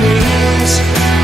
means